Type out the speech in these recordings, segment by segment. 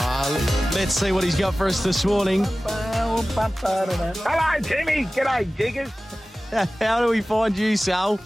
Uh, let's see what he's got for us this morning. Hello, Timmy. G'day, diggers. How do we find you, Sal?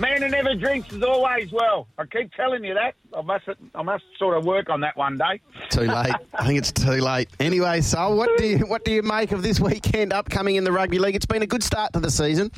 Man who never drinks is always well. I keep telling you that. I must, I must sort of work on that one day. Too late. I think it's too late. Anyway, so what do you what do you make of this weekend upcoming in the rugby league? It's been a good start to the season.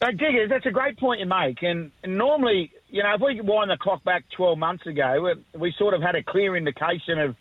Uh, so, diggers, that's a great point you make. And, and normally, you know, if we wind the clock back 12 months ago, we, we sort of had a clear indication of,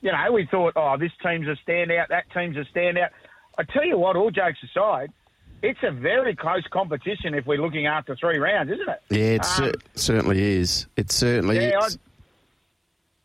you know, we thought, oh, this team's a standout, that team's a standout. I tell you what, all jokes aside, it's a very close competition if we're looking after three rounds, isn't it? Yeah, it Um, cer- certainly is. It certainly Yeah, is. I,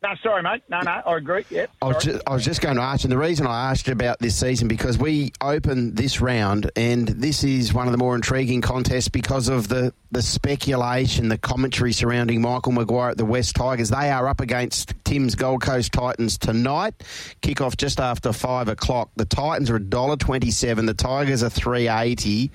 no, sorry, mate. No, no, I agree. Yep. I was, just, I was just going to ask and the reason I asked you about this season because we open this round, and this is one of the more intriguing contests because of the, the speculation, the commentary surrounding Michael Maguire at the Wests Tigers. They are up against Tim's Gold Coast Titans tonight. Kick off just after five o'clock. The Titans are a dollar twenty-seven. The Tigers are three eighty.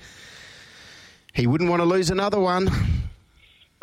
He wouldn't want to lose another one.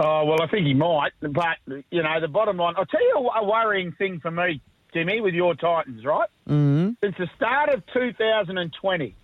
Oh, well, I think he might. But, you know, the bottom line, I'll tell you a worrying thing for me, Jimmy, with your Titans, right? Mm-hmm. Since the start of 2020,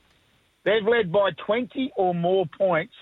they've led by 20 or more points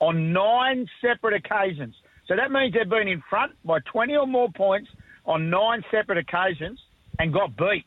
on nine separate occasions. So that means they've been in front by 20 or more points on nine separate occasions and got beat.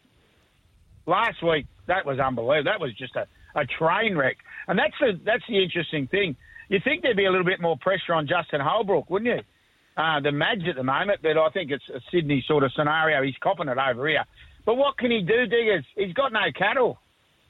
Last week, that was unbelievable. That was just a, a train wreck. And that's the, that's the interesting thing. You think there'd be a little bit more pressure on Justin Holbrook, wouldn't you? Uh, the Madge at the moment, but I think it's a Sydney sort of scenario. He's copping it over here. But what can he do, Diggers? He's got no cattle.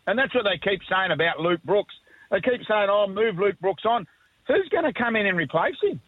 And that's what they keep saying about Luke Brooks. They keep saying, oh, move Luke Brooks on. Who's going to come in and replace him?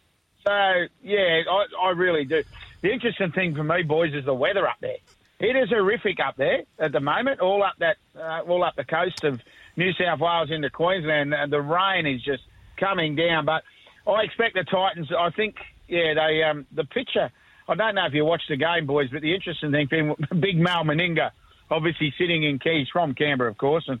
So, yeah, I, I really do. The interesting thing for me, boys, is the weather up there. It is horrific up there at the moment, all up that, uh, all up the coast of New South Wales into Queensland. And the rain is just coming down. But I expect the Titans. I think, yeah, they um, the pitcher. I don't know if you watched the game, boys, but the interesting thing, being Big Mal Meninga, obviously sitting in Keys from Canberra, of course, and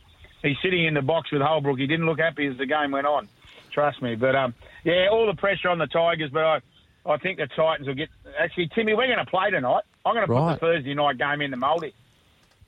he's sitting in the box with Holbrook. He didn't look happy as the game went on. Trust me. But um, yeah, all the pressure on the Tigers, but I. I think the Titans will get. Actually, Timmy, we're going to play tonight. I'm going to put Right. the Thursday night game in the multi.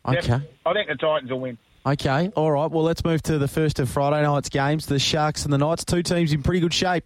Okay. I think the Titans will win. Okay. All right. Well, let's move to the first of Friday night's games. The Sharks and the Knights. Two teams in pretty good shape.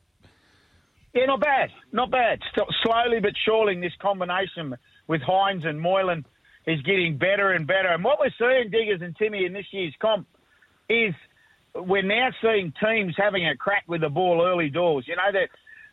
Yeah, not bad. Not bad. Slowly but surely, this combination with Hynes and Moylan is getting better and better. And what we're seeing, Diggers and Timmy, in this year's comp is we're now seeing teams having a crack with the ball early doors. You know, that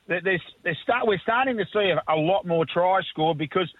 they're, they're, they're start, we're starting to see a, a lot more tries scored because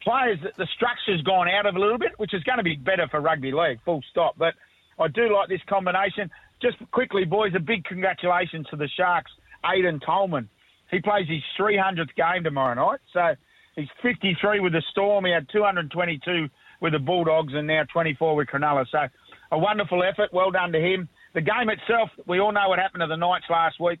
players, the structure's gone out of a little bit, which is going to be better for rugby league, full stop. But I do like this combination. Just quickly, boys, a big congratulations to the Sharks, Aiden Tolman. He plays his 300th game tomorrow night. So he's 53 with the Storm. He had 222 with the Bulldogs and now 24 with Cronulla. So a wonderful effort. Well done to him. The game itself, we all know what happened to the Knights last week.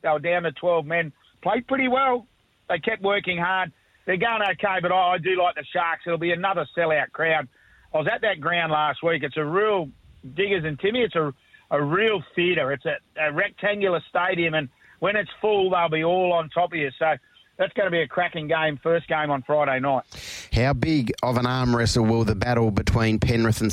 They were down to 12 men. Played pretty well. They kept working hard. They're going okay, but I, I do like the Sharks. It'll be another sellout crowd. I was at that ground last week. It's a real, Diggers and Timmy, it's a, a real theatre. It's a, a rectangular stadium, and when it's full, they'll be all on top of you. So that's going to be a cracking game, first game on Friday night. How big of an arm wrestle will the battle between Penrith and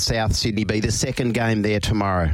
South Sydney be? The second game there tomorrow.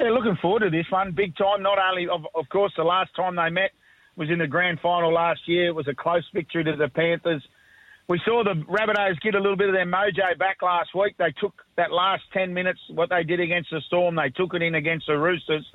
Yeah, looking forward to this one. Big time. Not only, of, of course, the last time they met was in the grand final last year. It was a close victory to the Panthers. We saw the Rabbitohs get a little bit of their mojo back last week. They took that last 10 minutes, what they did against the Storm, they took it in against the Roosters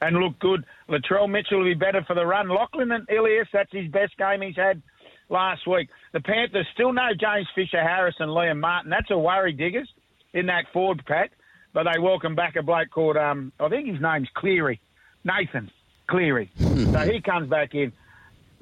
and looked good. Latrell Mitchell will be better for the run. Lachlan and Ilias, that's his best game he's had last week. The Panthers still no James Fisher Harris and Liam Martin. That's a worry, diggers, in that forward pack. But they welcome back a bloke called, um, I think his name's Cleary, Nathan Cleary. so he comes back in.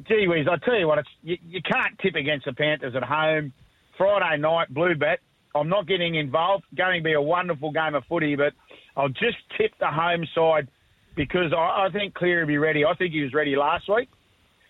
Gee whiz, I tell you what, it's, you, you can't tip against the Panthers at home. Friday night, BlueBet. I'm not getting involved. Going to be a wonderful game of footy, but I'll just tip the home side because I, I think Cleary will be ready. I think he was ready last week,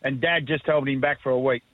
and Dad just held him back for a week.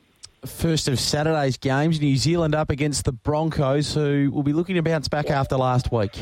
First of Saturday's games, New Zealand up against the Broncos, who will be looking to bounce back after last week.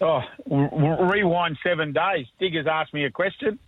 Oh, w- w- rewind seven days. Diggers asked me a question.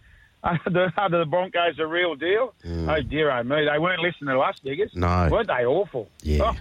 Are the, are the Broncos a real deal? Oh, dear oh me. They weren't listening to us, Diggers. No. Weren't they awful? Yeah. Oh,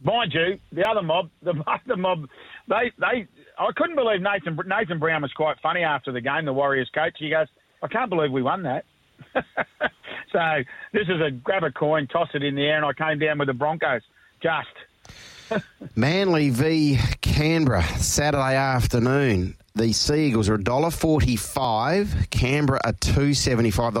mind you, the other mob, the other mob, they, they, I couldn't believe Nathan, Nathan Brown was quite funny after the game, the Warriors coach. He goes, I can't believe we won that. so this is a grab a coin, toss it in the air, and I came down with the Broncos. Just. Manly v Canberra, Saturday afternoon. The Sea Eagles are $1.45. Canberra are two seventy five. The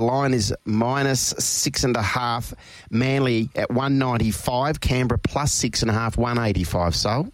line is minus six and a half. Manly at one ninety five. Canberra plus six and a half, one eighty five. So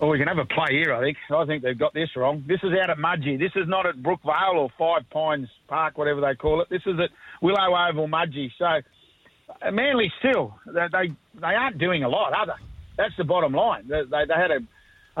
Well, we can have a play here, I think. I think they've got this wrong. This is out at Mudgee. This is not at Brookvale or Five Pines Park, whatever they call it. This is at Willow Oval, Mudgee. So, uh, Manly still, they, they, they aren't doing a lot, are they? That's the bottom line. They, they, they had a,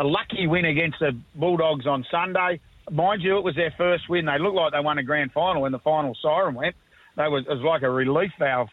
a lucky win against the Bulldogs on Sunday. Mind you, it was their first win. They looked like they won a grand final when the final siren went. They was, it was like a relief valve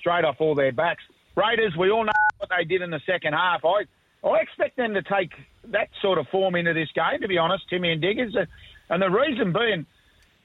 straight off all their backs. Raiders, we all know what they did in the second half. I, I expect them to take that sort of form into this game, to be honest, Timmy and Diggers. Uh, And the reason being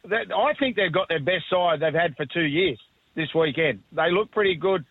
that I think they've got their best side they've had for two years this weekend. They look pretty good.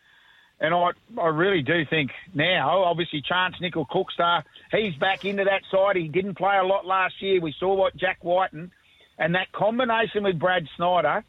And I, I really do think now, obviously, Chance Nickel Cookstar, he's back into that side. He didn't play a lot last year. We saw what Jack Wighton and that combination with Brad Schneider,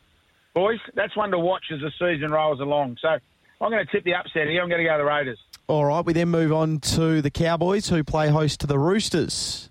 boys, that's one to watch as the season rolls along. So I'm going to tip the upset here. I'm going to go the Raiders. All right, we then move on to the Cowboys, who play host to the Roosters.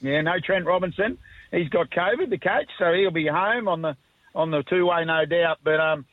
Yeah, no Trent Robinson. He's got COVID, the coach, so he'll be home on the on the two way, no doubt. But um,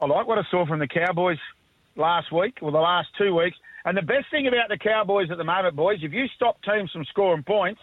I like what I saw from the Cowboys last week, or the last two weeks. And the best thing about the Cowboys at the moment, boys, if you stop teams from scoring points,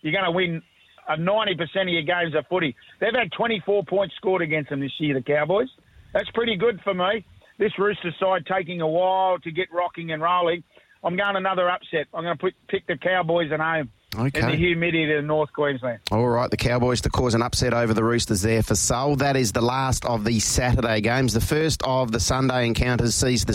you're going to win a 90% of your games of footy. They've had 24 points scored against them this year, the Cowboys. That's pretty good for me. This Rooster side taking a while to get rocking and rolling. I'm going another upset. I'm going to put, pick the Cowboys at home in the humidity of North Queensland. All right, the Cowboys to cause an upset over the Roosters there for Seoul. That is the last of the Saturday games. The first of the Sunday encounters sees the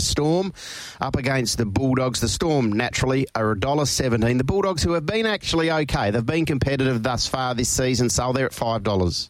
Storm up against the Bulldogs. The Storm, naturally, are $1.17. The Bulldogs, who have been actually okay, they've been competitive thus far this season, Seoul, they're at $5.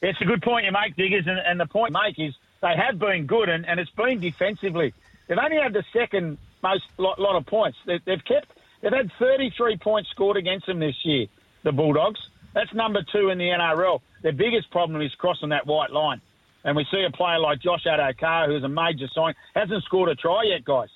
It's a good point you make, Diggers, and, and the point you make is they have been good, and, and it's been defensively. They've only had the second most lot, lot of points. They, they've kept they've had 33 points scored against them this year. The Bulldogs. That's number two in the NRL. Their biggest problem is crossing that white line, and we see a player like Josh Addo-Carr, who's a major sign, hasn't scored a try yet, guys,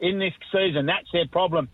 in this season. That's their problem.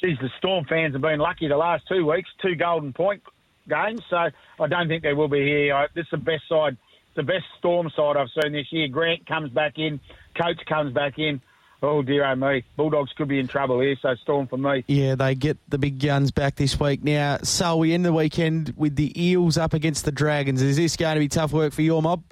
Geez, the Storm fans have been lucky the last two weeks, two golden point games. So I don't think they will be here. This is the best side, the best Storm side I've seen this year. Grant comes back in, Coach comes back in. Oh dear, oh me, Bulldogs could be in trouble here. So Storm for me. Yeah, they get the big guns back this week. Now, so we end the weekend with the Eels up against the Dragons. Is this going to be tough work for your mob?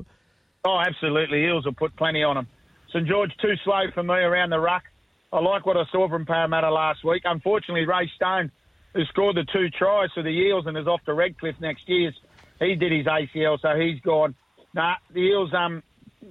Oh, absolutely. Eels will put plenty on them. St George too slow for me around the ruck. I like what I saw from Parramatta last week. Unfortunately, Ray Stone, who scored the two tries for the Eels and is off to Redcliffe next year, he did his ACL, so he's gone. Nah, the Eels, um,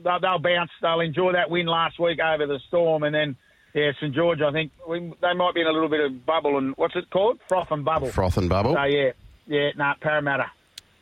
they'll, they'll bounce. They'll enjoy that win last week over the Storm, and then yeah, St George. I think we, they might be in a little bit of bubble and what's it called? Froth and bubble. Froth and bubble. So yeah, yeah, nah, Parramatta.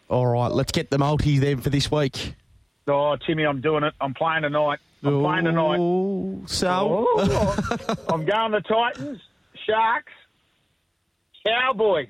All right, let's get the multi then for this week. Oh, Timmy, I'm doing it. I'm playing tonight. I'm playing tonight. So Oh, I'm going the Titans, Sharks, Cowboys,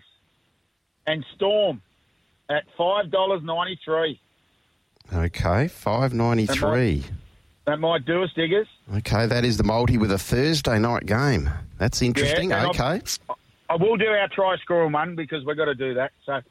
and Storm at five dollars ninety three. Okay, five ninety three. That might do us, diggers. Okay, that is the multi with a Thursday night game. That's interesting. Yeah, okay. I will do our try scoring one because we've got to do that. So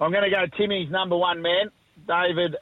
I'm going to go Timmy's number one man, David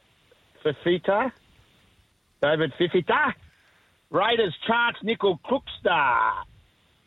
Fifita. David Fifita. Raiders, Chance Nickel Crookstar.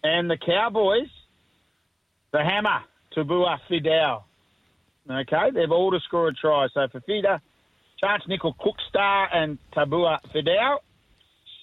And the Cowboys, the Hammer, Tabuai-Fidow. Okay, they've all to score a try. So Fifita, Chance Nickel Cookstar and Tabua Fidel,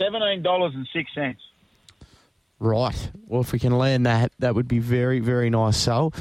$17.06. Right. Well, if we can land that, that would be very, very nice, So,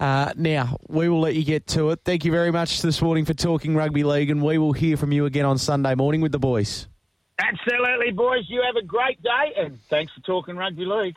Uh, now, we will let you get to it. Thank you very much this morning for talking rugby league, and we will hear from you again on Sunday morning with the boys. Absolutely, boys. You have a great day, and thanks for talking rugby league.